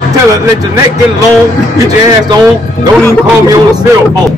sorry. Tell her, let your neck get long, get your ass on. Don't even call me on the cell phone.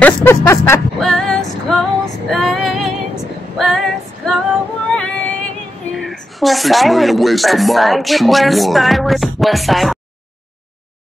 West Coast bangs, West Coast rings. West Six side ways to West mob, side with choose West one. side with West side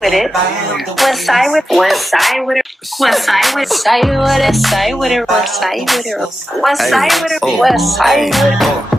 with it. West side with West side with it. West side with side with it. Side with it. West side with it. West side with it. West side with it.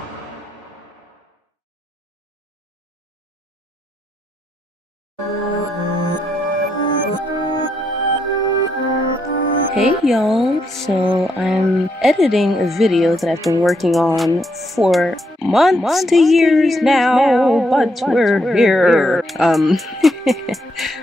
Hey y'all, so I'm editing a video that I've been working on for months, months to years, now, but, we're, here. Um,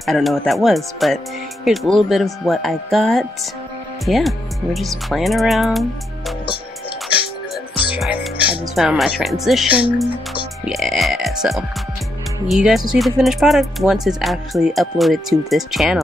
I don't know what that was, but here's a little bit of what I got. Yeah, we're just playing around. I just found my transition. Yeah, so you guys will see the finished product once it's actually uploaded to this channel.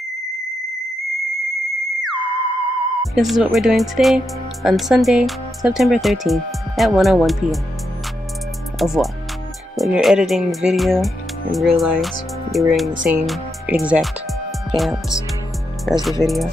This is what we're doing today on Sunday, September 13th at 1:01 p.m. Au revoir. When you're editing the video and realize you're wearing the same exact pants as the video.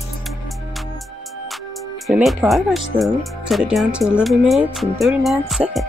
We made progress though. Cut it down to 11 minutes and 39 seconds.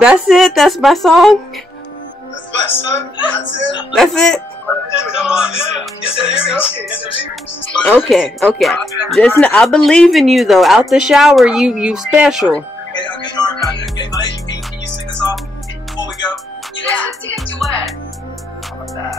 That's it. That's my song. That's my song. That's it. That's it. Okay, okay. Just n- I believe in you though. Out the shower, you you special.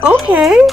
Okay.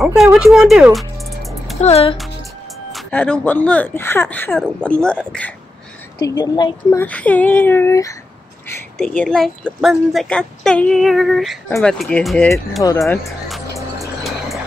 Okay, what you want to do? Hello. How do I look? How, how do I look? Do you like my hair? Do you like the buns I got there? I'm about to get hit. Hold on.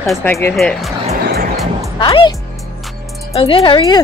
Let's not get hit. Hi. I'm good. How are you?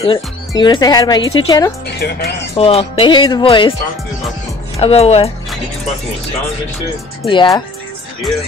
You wanna, you wanna say hi to my YouTube channel? Well, they hear the voice. About what? Yeah. Yeah.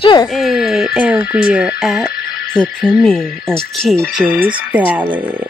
Sure. Hey, and we are at the premiere of KJ's Ballad.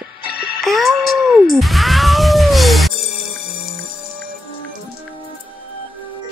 Ow!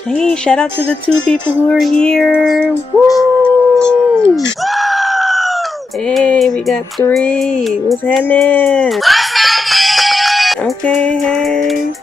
Hey, shout out to the two people who are here. Woo! Hey, we got three. What's happening? Okay, hey.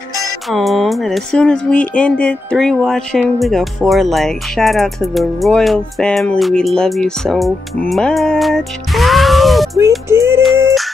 Aw, and as soon as we ended three watching, we got four likes. Shout out to the royal family. We love you so much. Ow! We did it!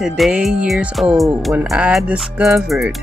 Today years old when I discovered,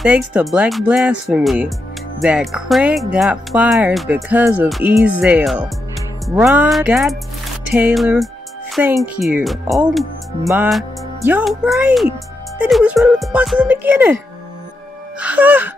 thanks to Black Blasphemy, that Craig got fired because of Ezal. Ron got Taylor, thank you. Oh my, y'all right. That he was running with the bosses in the beginning. Huh.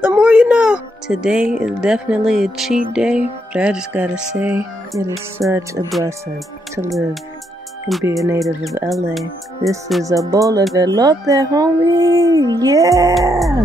The more you know. Today is definitely a cheat day, but I just gotta say, it is such a blessing to live and be a native of LA. This is a bowl of elote, homie. Yeah.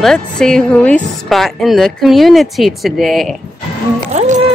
Let's see who we spot in the community today. Mm,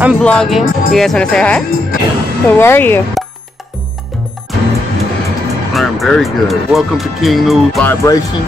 I'm vlogging. You guys want to say hi? Who are you? I am very good. Welcome to King News Vibration.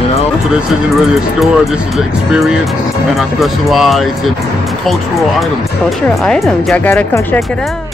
You know, so this isn't really a store, this is an experience, and I specialize in cultural items. Cultural items. Y'all gotta come check it out.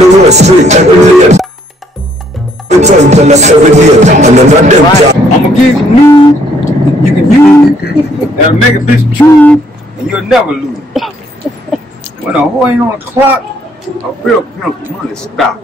On the street every day. Return to us every day. And then let them talk. I'ma give you news, you can use, and make a bitch choose, and you'll never lose. When a hoe ain't on the clock, a real pimp money stop.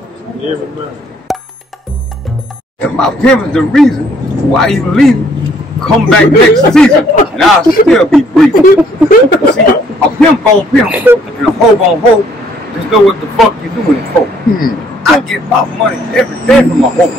If my pimp is the reason why you leaving, come back next season, and I'll still be breathing. See, a pimp on pimp, and a hoe on hoe, just know what the fuck you're doing it for. Hmm. I get my money every day from my home.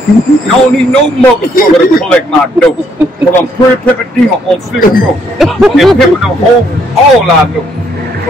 I don't need no motherfucker to collect my dough. Cause I'm pretty pimpin' demon on Figaro. And pimpin' them hoes all I know.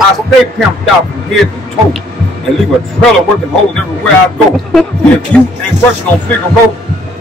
I stay pimped out from head to toe. And leave a trail of working holes everywhere I go. And if you ain't working on Figaro,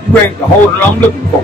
you ain't the hoe that I'm looking for.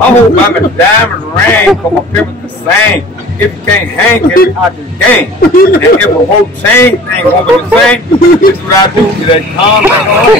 I hope I'm diamond ring, cause my pimpin's the same. If you can't hang, get it out the game. And if a whole chain thing be the same, this is what I do. That calm home.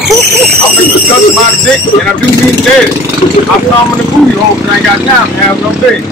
I'm gonna suck my dick and I do me dead. I'm calming the booty hole because I ain't got time to have no? Hey,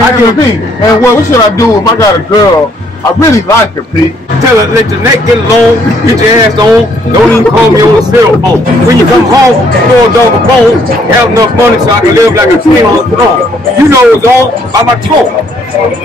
I get Pete. And what, what should I do if I got a girl? I really like her, Pete. Tell her, let your neck get long, get your ass on, don't even call me on the cell phone. When you come home, throw a dog a bone, have enough money so I can live like a king on the throne. You know it's on by my tone.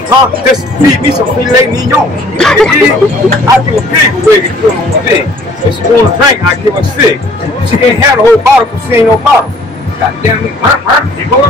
Huh? Just feed me some filet mignon. I give a pig away to put on the. If she want a drink, I give her six. She can't have the whole bottle because she ain't no bottle. God damn it. Go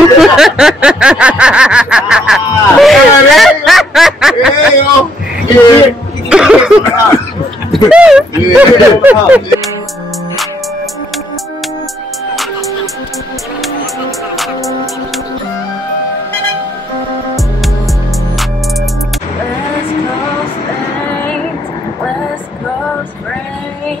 West Coast rain,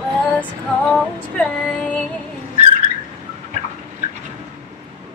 West Coast rain.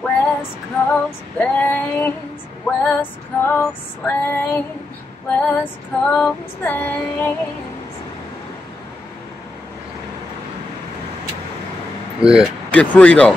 West Coast bangs, West Coast slang, West Coast things. Yeah. Get free though.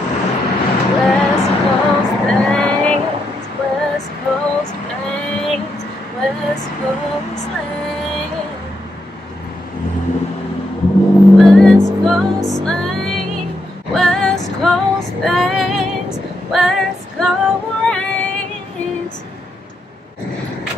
West Coast bangs, West Coast bangs, West Coast slang. West Coast slang, West Coast bangs, West Coast rains.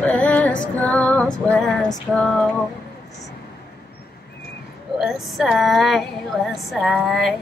West Coast, West Coast. West side, West side.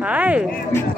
Hi,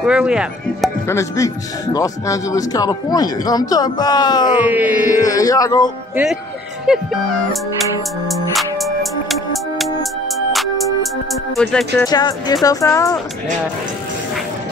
where are we at? Venice Beach, Los Angeles, California. You know what I'm talking about? Yeah, here I go. Would you like to shout yourself out? Yeah.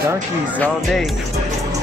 Dunkees all day.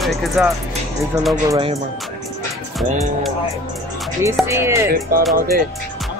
Check us out. There's the logo right here, man. Damn. You see it. Flip out all day.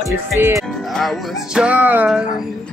You see it. I was just,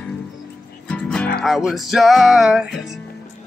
I was just,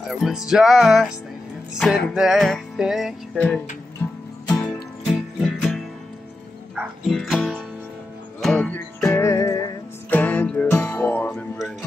I was just sitting there thinking of your kiss and your warm embrace.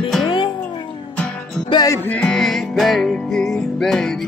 Yeah. Baby, baby, baby,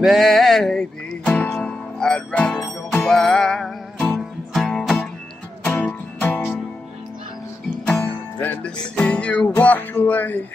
baby, I'd rather go fly than to see you walk away.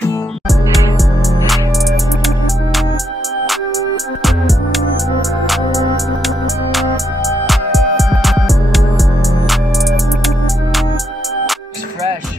It's fresh.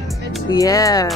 Yeah.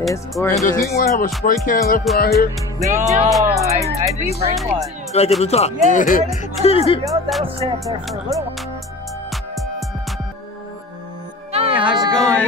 It's And gorgeous. does anyone have a spray can left around here? No, I, I didn't bring one. Like at the top. Yeah, right at the top. Yo, that'll stay up there for a little while.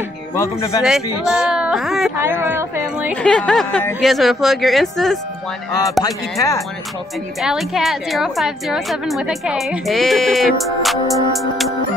How's? Welcome to Venice Say Beach. hello. Hi. Hi. Hi, Royal Family. Hi. You guys want to plug your Instas? One Uh, Pikey Pat. Alley Cat 0507 with a K. Hey.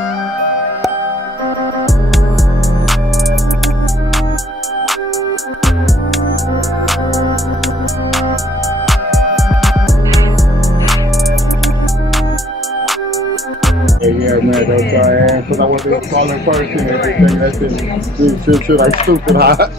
Man, that's why I am. Because I wasn't calling first and everything. That's just, shit, shit, shit, like stupid hot.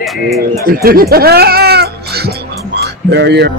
Yeah. Hell yeah.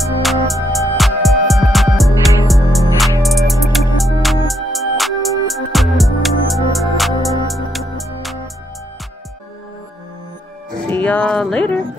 See y'all later.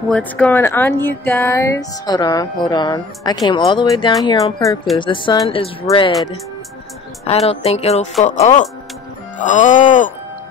What's going on, you guys? Hold on, hold on. I came all the way down here on purpose. The sun is red. I don't think it'll fall. Oh, oh,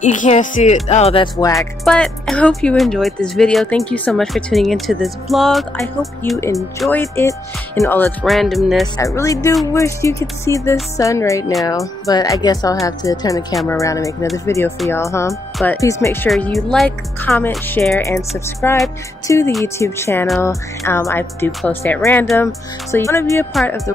you can't see it. Oh, that's whack. But I hope you enjoyed this video. Thank you so much for tuning into this vlog. I hope you enjoyed it in all its randomness. I really do wish you could see the sun right now, but I guess I'll have to turn the camera around and make another video for y'all, huh? But please make sure you like, comment, share, and subscribe to the YouTube channel. Um, I do post at random, so you want to be a part of the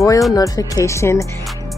royal notification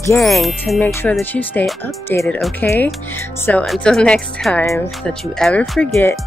gang to make sure that you stay updated, okay? So until next time, that you ever forget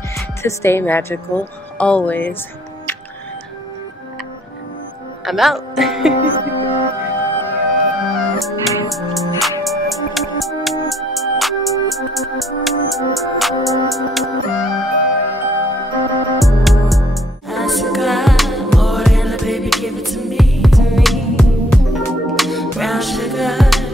to stay magical always. I'm out.